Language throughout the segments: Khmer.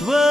ធ្វើ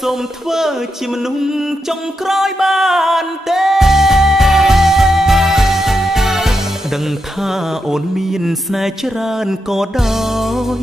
សូមធ្វើជាមនុស្សចុងក្រោយបានទេដឹងថាអូនមានស្នេហ៍ច្រើនក៏ដោយ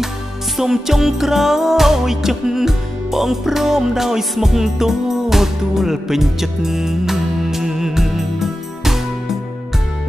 សូមចុងក្រោយចុះបងព្រមដោយស្មោះទទួលពេញចិត្ត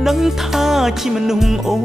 ដឹងថាជាមនុស្សអូ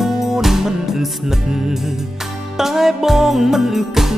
នមិនស្និទ្ធ តែបងមិនគិត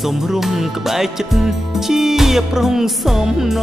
សុំរុំក្បែរចិត្តជាប្រងសំណ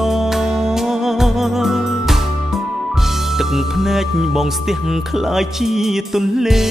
ទឹកភ្នែកបងស្ទះខ្លាយជាទុនលេ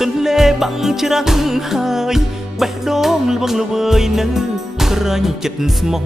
ទុនលេបាំងច្រាំងហើយបេះដូងលវងលវើយនៅក្រាញ់ចិត្តស្មោះ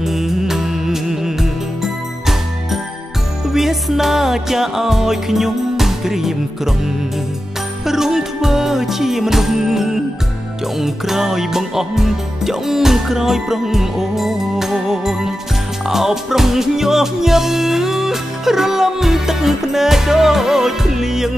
វាសនាចាឲ្យខ្ញុំក្រៀមក្រំរួមធ ជាមនុស្សចុងក្រោយបងអស់ចុងក្រោយប្រុងអូនអោប្រុងញោមញឹមរលំទឹកភ្នែកដូចភ្លៀង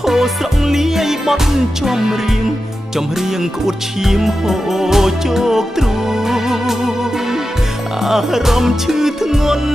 ហូរស្រក់លាយបត់ចំរៀងចំរៀងក្អួតឈាមហូរជោកទ្រូងអារម្មណ៍ឈឺធ្ងន់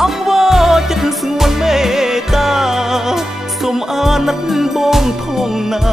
អង្វរចិត្តស្ងួនមេតា សូមអាណិតបងផងណា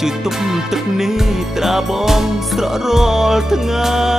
ជួយទប់ទឹកនេត្រាបងស្រក់រាល់ថ្ងៃ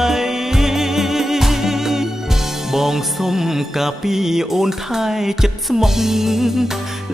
បងសុំកាពីអូនថែចិត្តស្មុគ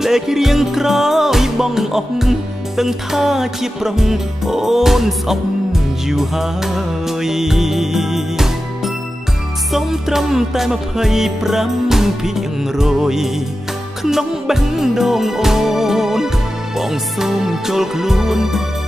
លេខរៀងក្រោយបងអស់ដឹងថាជាប្រុងអូនស្អប់យូរហើយសុំត្រឹមតែ25ភាងរយ ក្នុងបេះដូងអូន បងសូមចូលខ្លួន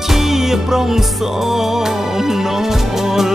ជាប្រុងសមណល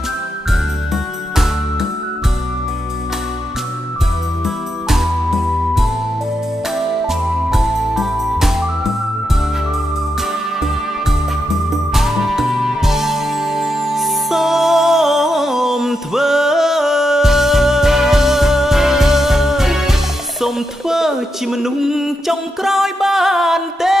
ធ្វើជាមនុស្សចុងក្រោយបានទេ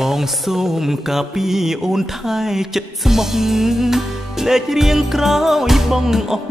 បងសូមកាពីអូនថែចិត្តស្មុគលេចរៀងក្រោយបងអស់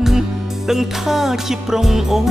ដឹងថាជាប្រុងអូ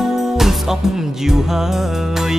នស្អប់យូរហើយ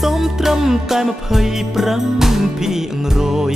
សូមត្រឹមតែ25ភាគរយ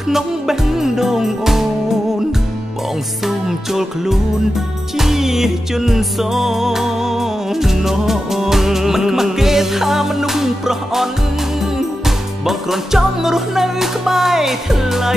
ក្នុងបេះដូងអូនបងសូម ចូលខ្លួនជាជនសមណលមិនខ្មាស់គេថាមនុស្សប្រុសអន់បងគ្រាន់ចង់រស់នៅក្បែរថ្លៃ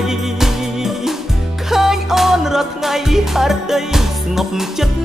ឃើញអូនរាល់ថ្ងៃហរដីស្ងប់ចិត្ត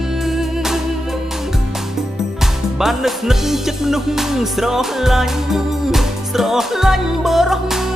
បាននឹកនឹកចិត្តមនុស្សស្រឡាញ់ស្រឡាញ់បរោះ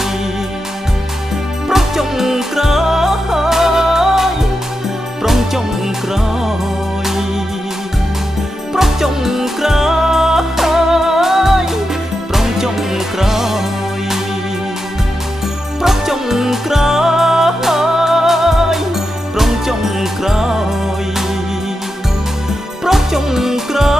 យប្រុងចុងក្រោយប្រុងចុងក្រោយ